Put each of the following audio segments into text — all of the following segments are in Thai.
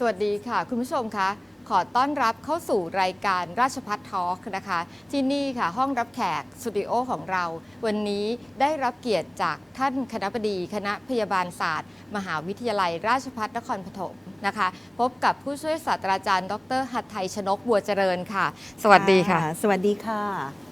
สวัสดีค่ะ คุณผู้ชมคะขอต้อนรับเข้าสู่รายการราชพัฒทอล์กนะคะ ที่นี่ค่ะห้องรับแขกสตูดิโอของเรา วันนี้ได้รับเกียรติจากท่านคณะบดี คณะพยาบาลศาสตร์ มหาวิทยาลัย ราชภัฏนครปฐมนะคะ พบกับผู้ช่วยศาสตราจารย์ ดรหัตถไทยชนกบัวเจริญค่ะ สวัสดีค่ะ สวัสดีค่ะ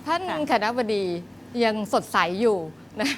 ท่านค่ะคณะบดียังสดใสอยู่ นะ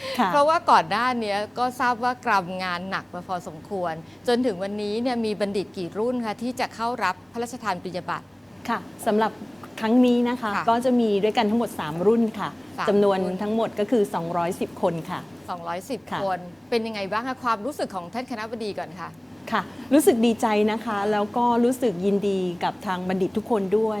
ค่ะเพราะว่าก่อนหน้าเนี้ยก็ทราบว่ากรำงานหนักมาพอสมควร จนถึงวันนี้เนี่ยมีบัณฑิตกี่รุ่นคะที่จะเข้ารับพระราชทานปริญญาบัตรค่ะสำหรับครั้งนี้นะคะค่ะก็จะมีด้วยกันทั้งหมด 3 รุ่นค่ะสามจำนวนรุ่นทั้งหมดก็คือ 210 คนค่ะ 210ค่ะคน เป็นยังไงบ้างคะความรู้สึกของท่านคณะบดีก่อนค่ะค่ะ รู้สึกดีใจนะคะ แล้วก็รู้สึกยินดีกับทางบัณฑิตทุกคนด้วย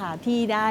ค่ะ ที่ได้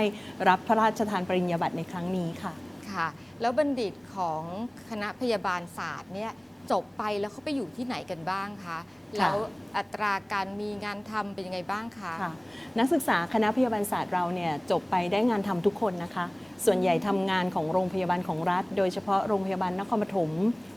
รับพระราชทานปริญญาบัตรในครั้งนี้ค่ะ ค่ะ แล้วบัณฑิตของคณะพยาบาลศาสตร์เนี่ยจบไปแล้วเขาไปอยู่ที่ไหนกันบ้างคะแล้วอัตราการมีงานทำเป็นยังไงบ้างคะค่ะนักศึกษาคณะพยาบาลศาสตร์เราเนี่ยจบไปได้งานทำทุกคนนะคะ ส่วนใหญ่ทำงานของโรงพยาบาลของรัฐ โดยเฉพาะโรงพยาบาลนครปฐม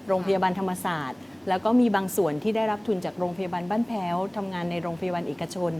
โรงพยาบาลธรรมศาสตร์ แล้วก็มีบางส่วนที่ได้รับทุนจากโรงพยาบาลบ้านแพ้วทำงานในโรงพยาบาลเอกชน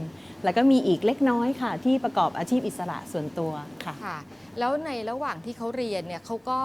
แล้วก็มีอีกเล็กน้อยค่ะ ที่ประกอบอาชีพอิสระส่วนตัวค่ะค่ะ แล้วในระหว่างที่เขาเรียนเนี่ยเขาก็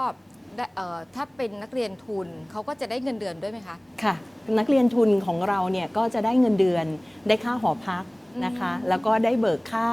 ได้เอ่อถ้าเป็นนักเรียนทุนเขาก็จะได้เงินเดือนด้วยไหมคะ ค่ะ นักเรียนทุนของเราเนี่ยก็จะได้เงินเดือนได้ค่าหอพักนะคะอืมแล้วก็ได้เบิกค่า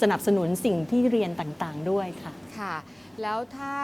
สนับสนุนสิ่งที่เรียนต่างๆด้วยค่ะ ค่ะ แล้วถ้า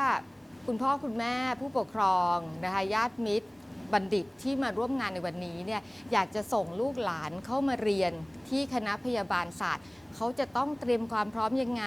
คุณพ่อคุณแม่ผู้ปกครองนะคะญาติมิตร บัณฑิตที่มาร่วมงานในวันนี้เนี่ยอยากจะส่งลูกหลานเข้ามาเรียนที่คณะพยาบาลศาสตร์ เขาจะต้องเตรียมความพร้อมยังไง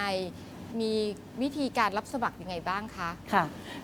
มีวิธีการรับสมัครยังไงบ้างคะ ค่ะ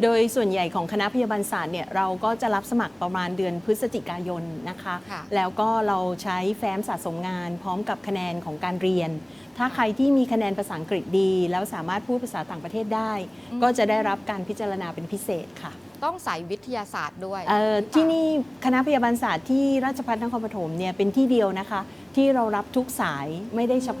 โดยส่วนใหญ่ของคณะพยาบาลศาสตร์เนี่ยเราก็จะรับสมัครประมาณเดือนพฤศจิกายนนะคะ ค่ะ แล้วก็เราใช้แฟ้มสะสมงาน พร้อมกับคะแนนของการเรียน ถ้าใครที่มีคะแนนภาษาอังกฤษดี แล้วสามารถพูดภาษาต่างประเทศได้อืมก็จะได้รับการพิจารณาเป็นพิเศษค่ะ ต้องใส่วิทยาศาสตร์ด้วย เอ่อหรือเปล่าที่นี่คณะพยาบาลศาสตร์ที่ราชภัฏนครปฐมเนี่ยเป็นที่เดียวนะคะ ที่เรารับทุกสายไม่ได้เฉพ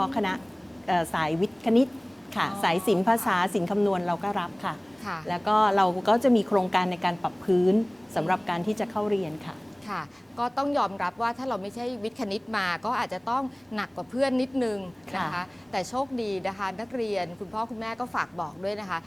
าะคณะเอ่อสายวิทย์คณิตค่ะ อ๋อ สายศิลป์ภาษาศิลป์คำนวณเราก็รับค่ะ ค่ะแล้วก็เราก็จะมีโครงการในการปรับพื้นสำหรับการที่จะเข้าเรียนค่ะ ค่ะ ก็ต้องยอมรับว่าถ้าเราไม่ใช่วิทย์คณิตมา ก็อาจจะต้องหนักกว่าเพื่อนนิดนึงนะคะ ค่ะ แต่โชคดีนะคะ นักเรียนคุณพ่อคุณแม่ก็ฝากบอกด้วยนะคะ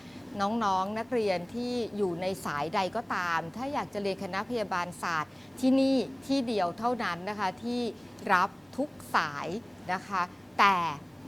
น้องๆนักเรียนที่อยู่ในสายใดก็ตาม ถ้าอยากจะเรียนคณะพยาบาลศาสตร์ ที่นี่ที่เดียวเท่านั้นนะคะที่รับทุกสายนะคะ แต่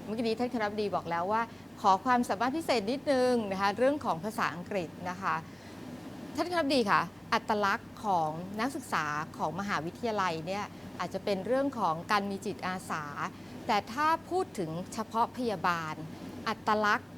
เมื่อกี้นี้ท่านคณะบดีบอกแล้วว่า ขอความสามารถพิเศษนิดนึงนะคะเรื่องของภาษาอังกฤษนะคะท่านครับดีค่ะ อัตลักษณ์ของนักศึกษาของมหาวิทยาลัยเนี่ยอาจจะเป็นเรื่องของการมีจิตอาสา แต่ถ้าพูดถึงเฉพาะพยาบาล อัตลักษณ์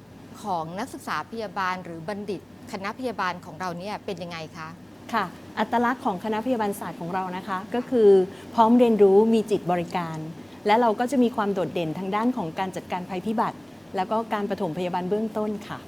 ของนักศึกษาพยาบาล หรือบัณฑิต คณะพยาบาลของเราเนี่ยเป็นยังไงคะค่ะ อัตลักษณ์ของคณะพยาบาลศาสตร์ของเรานะคะ ก็คือพร้อมเรียนรู้มีจิตบริการ และเราก็จะมีความโดดเด่นทางด้านของการจัดการภัยพิบัติ แล้วก็การปฐมพยาบาลเบื้องต้นค่ะ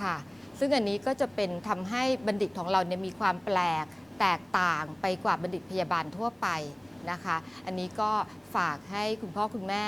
ค่ะ ซึ่งอันนี้ก็จะเป็นทำให้บัณฑิตของเราเนี่ยมีความแปลกแตกต่างไปกว่าบัณฑิตพยาบาลทั่วไปนะคะ อันนี้ก็ฝากให้คุณพ่อคุณแม่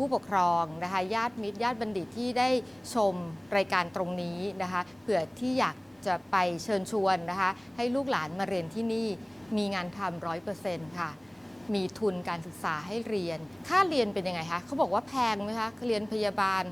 ผู้ปกครองนะคะญาติมิตรญาติบัณฑิตที่ได้ชมรายการตรงนี้นะคะเผื่อที่อยากจะไปเชิญชวนนะคะให้ลูกหลานมาเรียนที่นี่มีงานทำร้อยเปอร์เซ็นต์ค่ะมีทุนการศึกษาให้เรียน ค่าเรียนเป็นยังไงคะเขาบอกว่าแพงไหมคะเรียนพยาบาล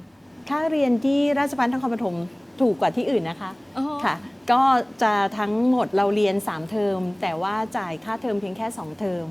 ค่าเรียนที่ราชภัฏนครปฐมถูกกว่าที่อื่นนะคะอ๋อค่ะ ก็จะทั้งหมดเราเรียน 3 เทอม แต่ว่าจ่ายค่าเทอมเพียงแค่ 2 เทอม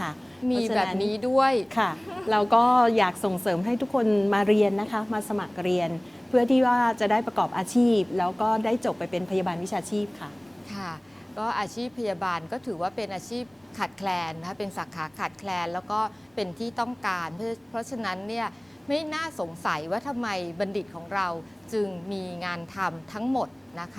ค่ะมีเพราะฉะแบนั้นบนี้ด้วย ค่ะ เราก็อยากส่งเสริมให้ทุกคนมาเรียนนะคะ มาสมัครเรียน เพื่อที่ว่าจะได้ประกอบอาชีพ แล้วก็ได้จบไปเป็นพยาบาลวิชาชีพค่ะ ค่ะ ก็อาชีพพยาบาลก็ถือว่าเป็นอาชีพขาดแคลนนะคะเป็นสาขาขาดแคลน แล้วก็เป็นที่ต้องการเพราะเพราะฉะนั้นเนี่ย ไม่น่าสงสัยว่าทำไมบัณฑิตของเราจึงมีงานทำทั้งหมดนะค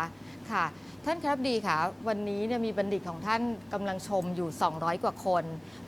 ะค่ะท่านครับดีค่ะ วันนี้เนี่ยมีบัณฑิตของท่านกำลังชมอยู่ 200 กว่าคน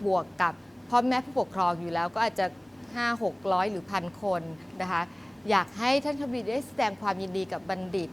บวกกับพ่อแม่ผู้ปกครองอยู่แล้วก็อาจจะ 5 600 หรือพันคนนะคะอยากให้ท่านครับดีได้แสดงความยินดีกับบัณฑิต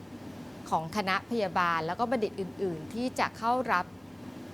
ของคณะพยาบาล แล้วก็บัณฑิตอื่น ๆ ที่จะเข้ารับ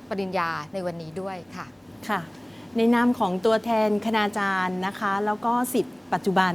ปริญญาในวันนี้ด้วยค่ะค่ะ ในนามของตัวแทนคณาจารย์นะคะ แล้วก็สิทธิ์ปัจจุบัน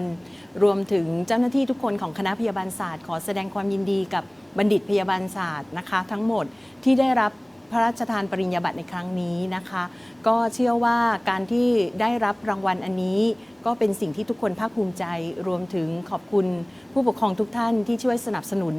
รวมถึงเจ้าหน้าที่ทุกคนของคณะพยาบาลศาสตร์ ขอแสดงความยินดีกับบัณฑิตพยาบาลศาสตร์นะคะ ทั้งหมดที่ได้รับพระราชทานปริญญาบัตรในครั้งนี้นะคะ ก็เชื่อว่าการที่ได้รับรางวัลอันนี้ ก็เป็นสิ่งที่ทุกคนภาคภูมิใจ รวมถึงขอบคุณผู้ปกครองทุกท่านที่ช่วยสนับสนุน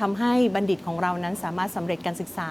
ทำให้บัณฑิตของเรานั้นสามารถสำเร็จการศึกษา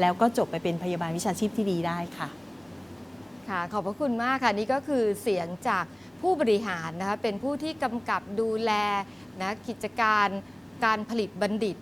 แล้วก็จบไปเป็นพยาบาลวิชาชีพที่ดีได้ค่ะ ค่ะขอบพระคุณมากค่ะ นี่ก็คือเสียงจากผู้บริหารนะคะเป็นผู้ที่กำกับดูแลนะกิจการการผลิตบัณฑิต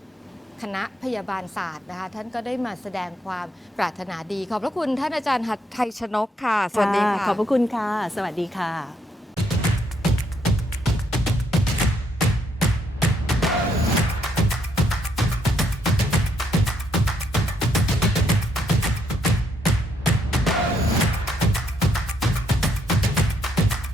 คณะพยาบาลศาสตร์นะคะท่านก็ได้มาแสดงความปรารถนาดี ขอบพระคุณท่านอาจารย์หัตไทยชนกค่ะ สวัสดีค่ะ ขอบพระคุณค่ะ สวัสดีค่ะ